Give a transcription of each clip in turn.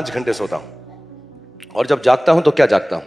पाँच घंटे सोता हूँ। और जब जागता हूँ तो क्या जागता हूँ?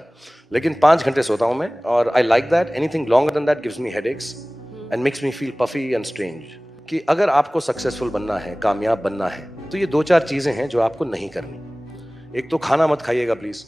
लेकिन पाँच घंटे सोता हूँ मैं, और I like that anything longer than that gives me head and makes me feel puffy and strange कि अगर आपको सक्सेसफुल बनना है, कामयाब बनना है तो ये दो चार चीज़ें हैं जो आपको नहीं करनी। एक तो खाना मत खाइएगा प्लीज़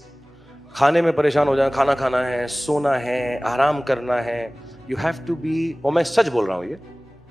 खाने में परेशान हो जाए खाना खाना है, सोना है, आराम करना है। यू हैव टू बी और मैं सच बोल रहा हूँ ये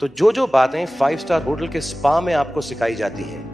तो जो जो बातें फाइव स्टार होटल के स्पा में आपको सिखाई जाती हैं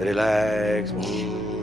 रिलैक्स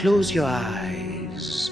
क्लोज योर आईज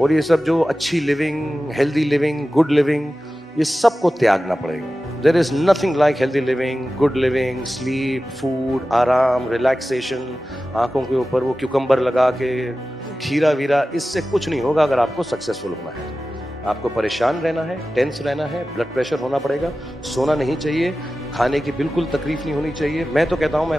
और ये सब जो अच्छी living healthy living good living ये सबको त्यागना पड़ेगा। There is nothing like healthy living good living sleep food आराम रिलैक्सेशन आँखों के ऊपर वो क्यूकम्बर लगा के खीरा वीरा इससे कुछ नहीं होगा अगर आपको सक्सेसफुल होना है। आपको परेशान रहना है टेंस रहना है ब्लड प्रेशर होना पड़ेगा, सोना नहीं चाहिए, खाने की बिल्कुल तकलीफ़ नहीं होनी चाहिए। मैं तो कहता हूँ, मैं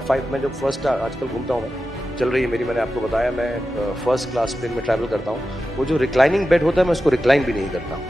फाइव में जब फ़र्स्ट आजकल घूमता हूँ मैं चल रही है, मेरी मैंने आपको बताया, मैं फ़र्स्ट क्लास प्लेन में ट्रैवल करता हूँ। वो जो रिक्लाइनिंग बेड होता है, मैं उसको रिक्लाइन भी नहीं करता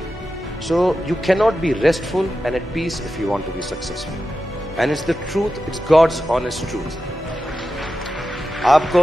so you can not be restful and at peace if you want to be successful and it's the truth it's God's honest truth आपको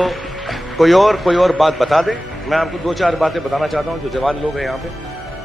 कोई और कोई और बात बता दे? मैं आपको दो चार बातें बताना चाहता हूँ, जो जवान लोग हैं यहाँ पे,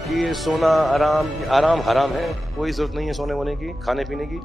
कि सोना आराम आराम हराम है, कोई ज़रूरत नहीं है सोने वोने की खाने पीने की।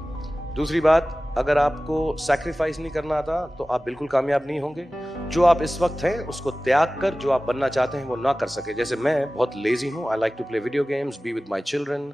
दूसरी बात, अगर आपको सैक्रिफाइस नहीं करना आता तो आप बिल्कुल कामयाब नहीं होंगे। जो आप इस वक्त हैं, उसको त्याग कर, जो आप बनना चाहते हैं, वो ना कर सके। जैसे मैं बहुत लेजी हूँ। I like to play video games be with my children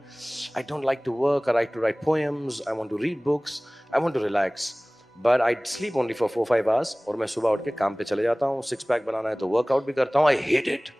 I don't like to work I like to write poems I want to read books I want to relax but I sleep only for four five hours और मैं सुबह उठ के काम पे चले जाता हूँ। सिक्स पैक बनाना है तो वर्कआउट भी करता हूँ। I hate it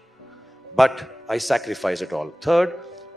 but I sacrifice it all third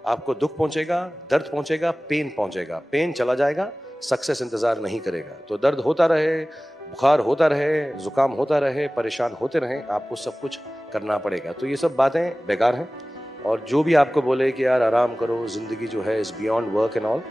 आपको दुख पहुंचेगा, दर्द पहुंचेगा पेन पहुंचेगा। पेन चला जाएगा सक्सेस इंतज़ार नहीं करेगा तो दर्द होता रहे, बुखार होता रहे, जुकाम होता रहे, परेशान होते रहे, आपको सब कुछ करना पड़ेगा तो ये सब बातें बेकार हैं और जो भी आपको बोले कि यार आराम करो, ज़िंदगी जो है is beyond work and all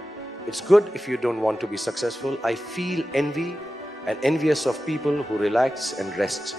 it's good if you don't want to be successful I feel envy and envious of people who relax and rest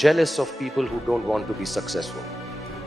jealous of people who don't want to be successful.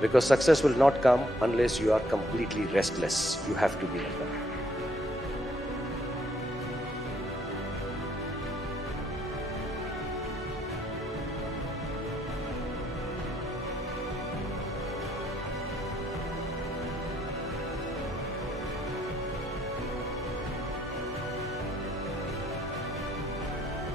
Because success will not come unless you are completely restless. You have to be like that.